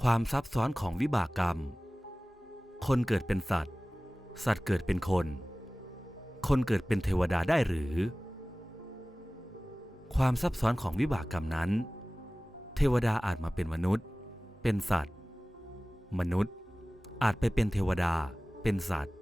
ความซับซ้อนของวิบากกรรม คนเกิดเป็นสัตว์ สัตว์เกิดเป็นคน คนเกิดเป็นเทวดาได้หรือ ความซับซ้อนของวิบากกรรมนั้น เทวดาอาจมาเป็นมนุษย์ เป็นสัตว์ มนุษย์อาจไปเป็นเทวดา เป็นสัตว์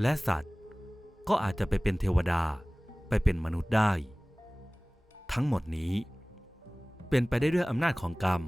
และสัตว์ก็อาจจะไปเป็นเทวดา ไปเป็นมนุษย์ได้ ทั้งหมดนี้ เป็นไปได้ด้วยอำนาจของกรรม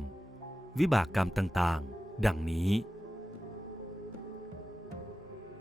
วิบากกรรมต่างๆ ดังนี้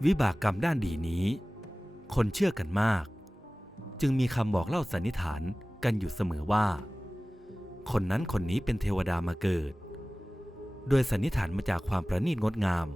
วิบากกรรมด้านดีนี้ คนเชื่อกันมาก จึงมีคำบอกเล่าสันนิษฐานกันอยู่เสมอว่า คนนั้นคนนี้เป็นเทวดามาเกิด โดยสันนิษฐานมาจากความประณีตงดงาม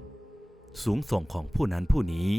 สูงส่งของผู้นั้นผู้นี้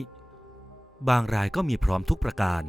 บางรายก็มีพร้อมทุกประการ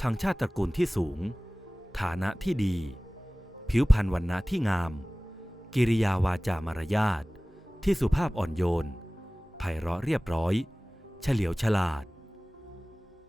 ทางชาติตระกูลที่สูง ฐานะที่ดี ผิวพรรณวันณะที่งาม กิริยาวาจามารยาทที่สุภาพอ่อนโยน ไพเราะเรียบร้อย เฉลียวฉลาด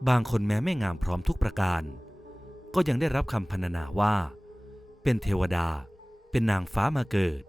บางคนแม้ไม่งามพร้อมทุกประการ ก็ยังได้รับคำพรรณนาว่า เป็นเทวดา เป็นนางฟ้ามาเกิด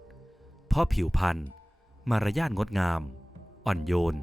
เพราะผิวพรรณมารยาทงดงาม อ่อนโยน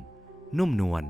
นุ่มนวล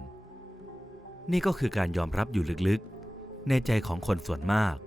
นี่ก็คือการยอมรับอยู่ลึกๆ ในใจของคนส่วนมาก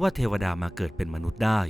ว่าเทวดามาเกิดเป็นมนุษย์ได้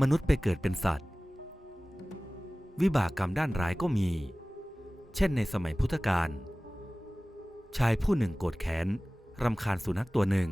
มนุษย์ไปเกิดเป็นสัตว์ วิบากกรรมด้านร้ายก็มี เช่นในสมัยพุทธกาลชายผู้หนึ่งโกรธแค้นรำคาญสุนัขตัวหนึ่ง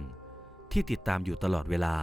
ที่ติดตามอยู่ตลอดเวลา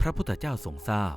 พระพุทธเจ้าทรงทราบ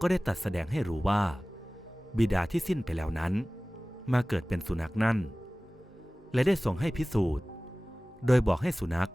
ก็ได้ตัดแสดงให้รู้ว่า บิดาที่สิ้นไปแล้วนั้น มาเกิดเป็นสุนัขนั่น และได้ส่งให้พิสูจน์ โดยบอกให้สุนัข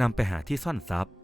นำไปหาที่ซ่อนทรัพย์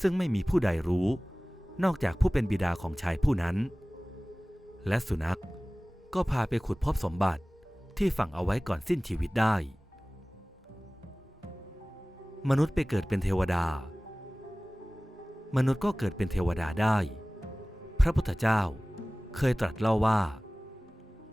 ซึ่งไม่มีผู้ใดรู้ นอกจากผู้เป็นบิดาของชายผู้นั้น และสุนัขก็พาไปขุดพบสมบัติที่ฝังเอาไว้ก่อนสิ้นชีวิตได้ มนุษย์ไปเกิดเป็นเทวดา มนุษย์ก็เกิดเป็นเทวดาได้ พระพุทธเจ้าเคยตรัสเล่าว่า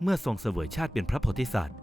เมื่อทรงเสวยชาติเป็นพระโพธิสัตว์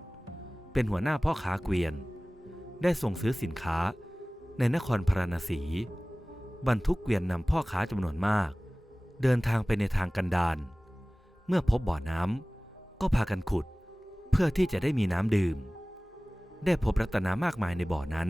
เป็นหัวหน้าพ่อค้าเกวียน ได้ส่งซื้อสินค้าในนครพาราณสี บรรทุกเกวียนนำพ่อค้าจำนวนมาก เดินทางไปในทางกันดารเมื่อพบบ่อน้ำก็พากันขุด เพื่อที่จะได้มีน้ำดื่ม ได้พบรัตนามากมายในบ่อนั้น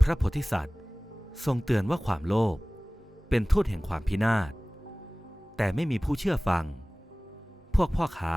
พระโพธิสัตว์ทรงเตือนว่าความโลภเป็นโทษแห่งความพินาศ แต่ไม่มีผู้เชื่อฟัง พวกพ่อค้า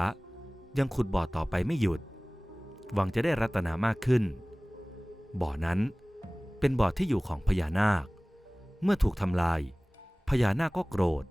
ยังขุดบ่อต่อไปไม่หยุด หวังจะได้รัตนามากขึ้น บ่อนั้นเป็นบ่อที่อยู่ของพญานาค เมื่อถูกทำลาย พญานาคก็โกรธ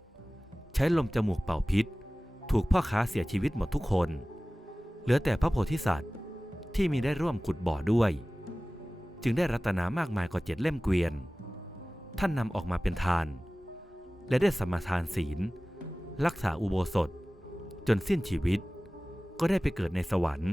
ใช้ลมจมูกเป่าพิษ ถูกพ่อค้าเสียชีวิตหมดทุกคน เหลือแต่พระโพธิสัตว์ที่มีได้ร่วมขุดบ่อด้วย จึงได้รัตนามากมายกว่าเจ็ดเล่มเกวียน ท่านนำออกมาเป็นทาน และได้สมทานศีล รักษาอุโบสถ จนสิ้นชีวิต ก็ได้ไปเกิดในสวรรค์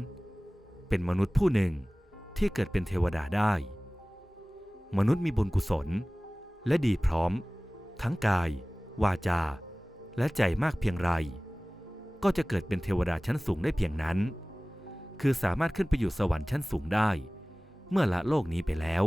เป็นมนุษย์ผู้หนึ่งที่เกิดเป็นเทวดาได้ มนุษย์มีบุญกุศล และดีพร้อม ทั้งกาย วาจา และใจมากเพียงไร ก็จะเกิดเป็นเทวดาชั้นสูงได้เพียงนั้น คือสามารถขึ้นไปอยู่สวรรค์ชั้นสูงได้ เมื่อละโลกนี้ไปแล้ว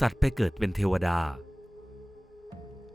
สัตว์ไปเกิดเป็นเทวดา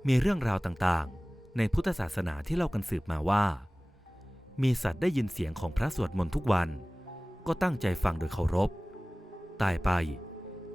มีเรื่องราวต่างๆ ในพุทธศาสนาที่เล่ากันสืบมาว่า มีสัตว์ได้ยินเสียงของพระสวดมนต์ทุกวัน ก็ตั้งใจฟังโดยเคารพ ตายไป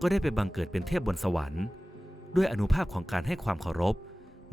ก็ได้ไปบังเกิดเป็นเทพบนสวรรค์ ด้วยอนุภาพของการให้ความเคารพ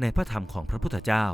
ในพระธรรมของพระพุทธเจ้า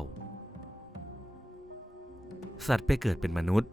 สัตว์ไปเกิดเป็นมนุษย์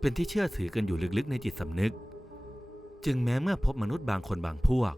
เป็นที่เชื่อถือกันอยู่ลึกๆในจิตสำนึก จึงแม้เมื่อพบมนุษย์บางคนบางพวก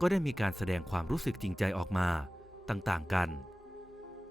ก็ได้มีการแสดงความรู้สึกจริงใจออกมาต่างๆกัน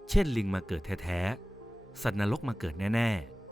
เช่นลิงมาเกิดแท้ๆ สัตว์นรกมาเกิดแน่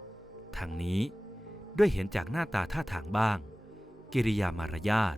ๆทั้งนี้ด้วยเห็นจากหน้าตาท่าทางบ้าง กิริยามารยาท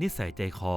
นิสัยใจคอ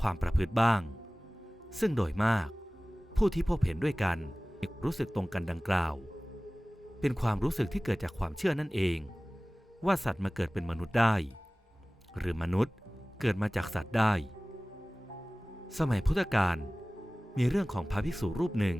ความประพฤติบ้าง ซึ่งโดยมาก ผู้ที่พบเห็นด้วยกันรู้สึกตรงกันดังกล่าว เป็นความรู้สึกที่เกิดจากความเชื่อนั่นเอง ว่าสัตว์มาเกิดเป็นมนุษย์ได้ หรือมนุษย์เกิดมาจากสัตว์ได้ สมัยพุทธกาลมีเรื่องของพระภิกษุรูปหนึ่ง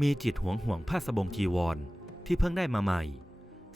มีจิตหวงห่วงผ้าสบงจีวรที่เพิ่งได้มาใหม่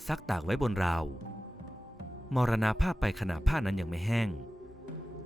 ซักตากไว้บนราว มรณาภาพไปขณะผ้านั้นยังไม่แห้ง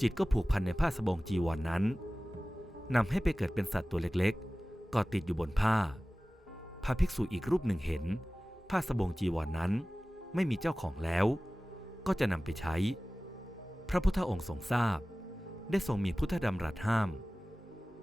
จิตก็ผูกพันในผ้าสบงจีวรนนั้นนำให้ไปเกิดเป็นสัตว์ตัวเล็กเก็ติดอยู่บนผ้า พระภิกษุอีกรูปหนึ่งเห็น ผ้าสบงจีวรนนั้น ไม่มีเจ้าของแล้ว ก็จะนำไปใช้ พระพุทธองค์ทรงทราบ ได้ทรงมีพุทธดำรัสห้าม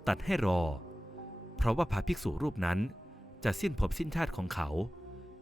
ตัดให้รอ เพราะว่าพระภิกษุรูปนั้น จะสิ้นภพสิ้นชาติของเขา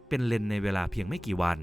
เป็นเลนในเวลาเพียงไม่กี่วัน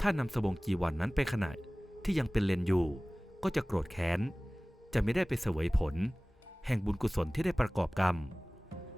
ถ้านำสบงจีวรนนั้นไปขณะที่ยังเป็นเลนอยู่ ก็จะโกรธแค้น จะไม่ได้ไปเสวยผล แห่งบุญกุศลที่ได้ประกอบกรรม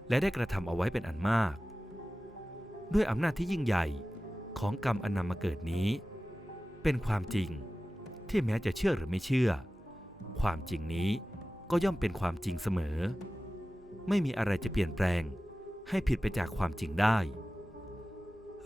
และได้กระทำเอาไว้เป็นอันมาก ด้วยอำนาจที่ยิ่งใหญ่ของกรรมอันนำมาเกิดนี้ เป็นความจริงที่แม้จะเชื่อหรือไม่เชื่อ ความจริงนี้ก็ย่อมเป็นความจริงเสมอ ไม่มีอะไรจะเปลี่ยนแปลงให้ผิดไปจากความจริงได้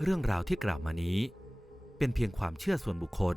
เรื่องราวที่กล่าวมานี้ เป็นเพียงความเชื่อส่วนบุคคล